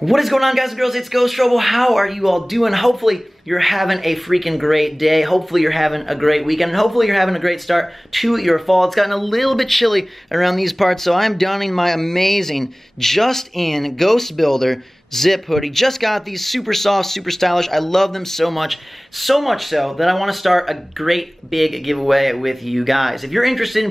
What is going on guys and girls? It's Ghost Robo. How are you all doing? Hopefully you're having a freaking great day. Hopefully you're having a great weekend. And hopefully you're having a great start to your fall. It's gotten a little bit chilly around these parts, so I'm donning my amazing Just In Ghost Builder zip hoodie. Just got these super soft, super stylish. I love them so much. So much so that I want to start a great big giveaway with you guys. If you're interested in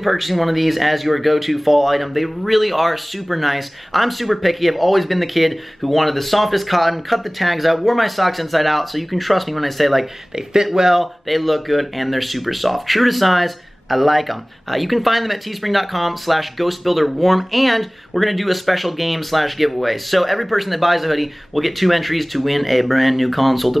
purchasing one of these as your go-to fall item, they really are super nice. I'm super picky. I've always been the kid who wanted the softest cotton, cut the tags out, wore my socks inside out, so you can trust me when I say like they fit well, they look good, and they're super soft. True to size, I like them. Uh, you can find them at teespring.com slash ghostbuilderwarm, and we're going to do a special game slash giveaway. So every person that buys a hoodie will get two entries to win a brand new console to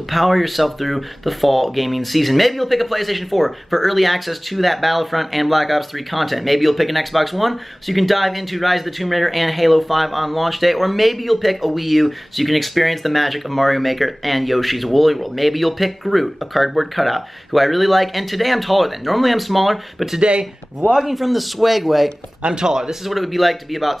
power yourself through the fall gaming season. Maybe you'll pick a PlayStation 4 for early access to that Battlefront and Black Ops 3 content. Maybe you'll pick an Xbox One so you can dive into Rise of the Tomb Raider and Halo 5 on launch day, or maybe you'll pick a Wii U so you can experience the magic of Mario Maker and Yoshi's Woolly World. Maybe you'll pick Groot, a cardboard cutout, who I really like, and today I'm taller than. Normally I'm smaller, but today, vlogging from the Swagway, I'm taller. This is what it would be like to be about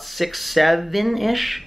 six, seven-ish.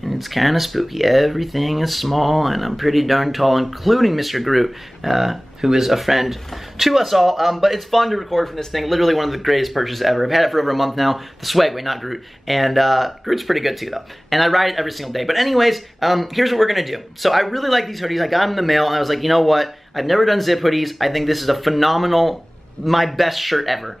And it's kind of spooky. Everything is small, and I'm pretty darn tall, including Mr. Groot, uh, who is a friend to us all. Um, but it's fun to record from this thing. Literally one of the greatest purchases ever. I've had it for over a month now. The Swagway, not Groot. And uh, Groot's pretty good too, though. And I ride it every single day. But anyways, um, here's what we're going to do. So I really like these hoodies. I got them in the mail, and I was like, you know what? I've never done zip hoodies. I think this is a phenomenal my best shirt ever.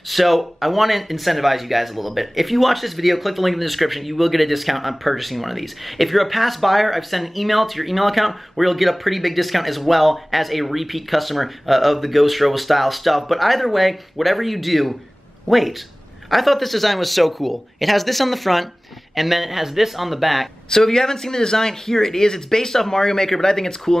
So I want to incentivize you guys a little bit. If you watch this video, click the link in the description. You will get a discount on purchasing one of these. If you're a past buyer, I've sent an email to your email account where you'll get a pretty big discount as well as a repeat customer uh, of the Ghost Robo style stuff. But either way, whatever you do, wait. I thought this design was so cool. It has this on the front, and then it has this on the back. So if you haven't seen the design, here it is. It's based off Mario Maker, but I think it's cool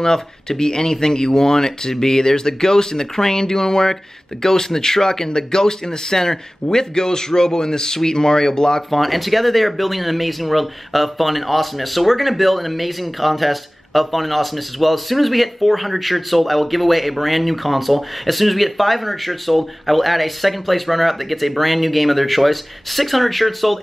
enough to be anything you want it to be. There's the ghost in the crane doing work, the ghost in the truck, and the ghost in the center with Ghost Robo in this sweet Mario block font. And together they are building an amazing world of fun and awesomeness. So we're to build an amazing contest of fun and awesomeness as well. As soon as we hit 400 shirts sold, I will give away a brand new console. As soon as we get 500 shirts sold, I will add a second place runner-up that gets a brand new game of their choice. 600 shirts sold,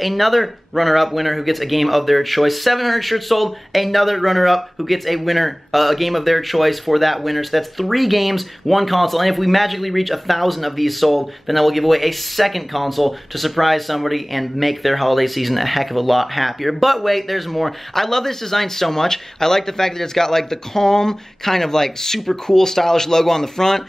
another runner-up winner who gets a game of their choice. 700 shirts sold, another runner-up who gets a winner, uh, a game of their choice for that winner. So that's three games, one console. And if we magically reach a thousand of these sold, then I will give away a second console to surprise somebody and make their holiday season a heck of a lot happier. But wait, there's more. I love this design so much. I like the fact that it's got like the calm, kind of like super cool, stylish logo on the front,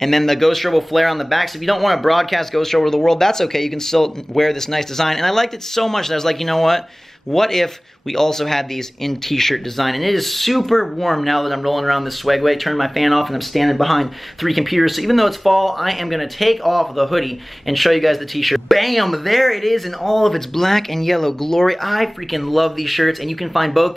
and then the Ghost Robo flare on the back. So if you don't want to broadcast Ghost Robo to the world, that's okay. You can still wear this nice design. And I liked it so much that I was like, you know what? What if we also had these in t-shirt design? And it is super warm now that I'm rolling around this swagway. Turn my fan off and I'm standing behind three computers. So even though it's fall, I am gonna take off the hoodie and show you guys the t-shirt. Bam! There it is in all of its black and yellow glory. I freaking love these shirts and you can find both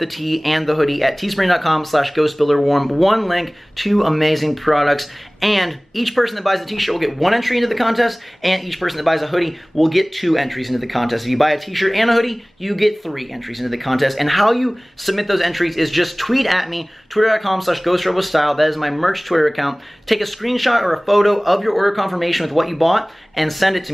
the tee and the hoodie at teespring.com slash ghostbuilderwarm. One link, two amazing products. And each person that buys the t-shirt will get one entry into the contest, and each person that buys a hoodie will get two entries into the contest. If you buy a t-shirt and a hoodie, you get three entries into the contest. And how you submit those entries is just tweet at me, twitter.com slash ghostrobostyle. That is my merch Twitter account. Take a screenshot or a photo of your order confirmation with what you bought and send it to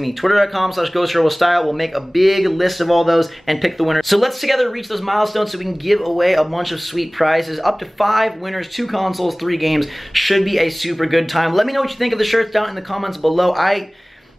me. Twitter.com slash ghostrobostyle. We'll make a big list of all those and pick the winner. So let's together reach those milestones so we can give away a bunch of sweet prizes. Up to five winners, two consoles, three games. Should be a super good time time. Let me know what you think of the shirts down in the comments below. I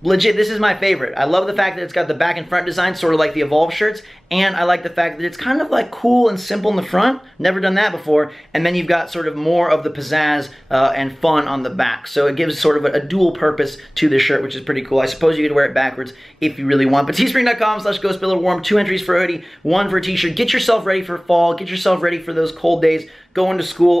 legit, this is my favorite. I love the fact that it's got the back and front design, sort of like the Evolve shirts, and I like the fact that it's kind of like cool and simple in the front. Never done that before. And then you've got sort of more of the pizzazz uh, and fun on the back. So it gives sort of a, a, dual purpose to the shirt, which is pretty cool. I suppose you could wear it backwards if you really want. But teespring.com slash ghostbuilderwarm, two entries for a hoodie, one for a t-shirt. Get yourself ready for fall. Get yourself ready for those cold days going to school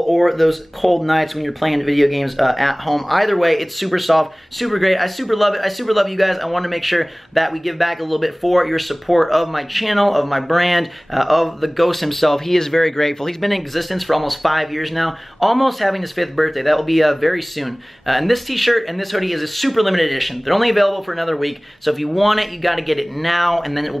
or those cold nights when you're playing video games uh, at home. Either way, it's super soft, super great. I super love it. I super love you guys. I want to make sure that we give back a little bit for your support of my channel, of my brand, uh, of the ghost himself. He is very grateful. He's been in existence for almost five years now, almost having his fifth birthday. That will be uh, very soon. Uh, and this t-shirt and this hoodie is a super limited edition. They're only available for another week. So if you want it, you got to get it now and then it will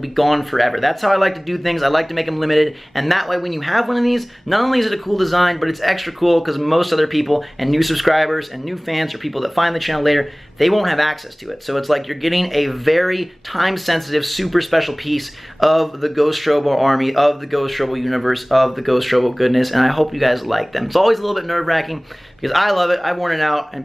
be gone forever. That's how I like to do things. I like to make them limited. And that way, when you have one of these, not only is it a cool design, but it's extra cool because most other people and new subscribers and new fans or people that find the channel later, they won't have access to it. So it's like you're getting a very time-sensitive, super special piece of the Ghost Robo army, of the Ghost Robo universe, of the Ghost Robo goodness, and I hope you guys like them. It's always a little bit nerve wracking because I love it. I've worn it out, and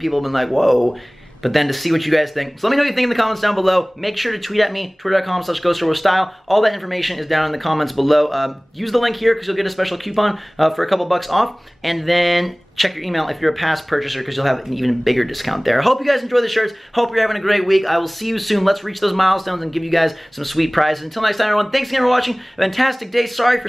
people have been like, whoa. But then to see what you guys think. So let me know what you think in the comments down below. Make sure to tweet at me, twitter.com slash style. All that information is down in the comments below. Um, use the link here because you'll get a special coupon uh, for a couple bucks off. And then check your email if you're a past purchaser because you'll have an even bigger discount there. I hope you guys enjoy the shirts. Hope you're having a great week. I will see you soon. Let's reach those milestones and give you guys some sweet prizes. Until next time, everyone, thanks again for watching. A fantastic day. Sorry for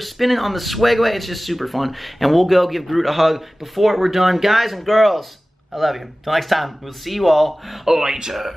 spinning on the Swagway. It's just super fun. And we'll go give Groot a hug before we're done. Guys and girls, I love you. Until next time, we'll see you all later.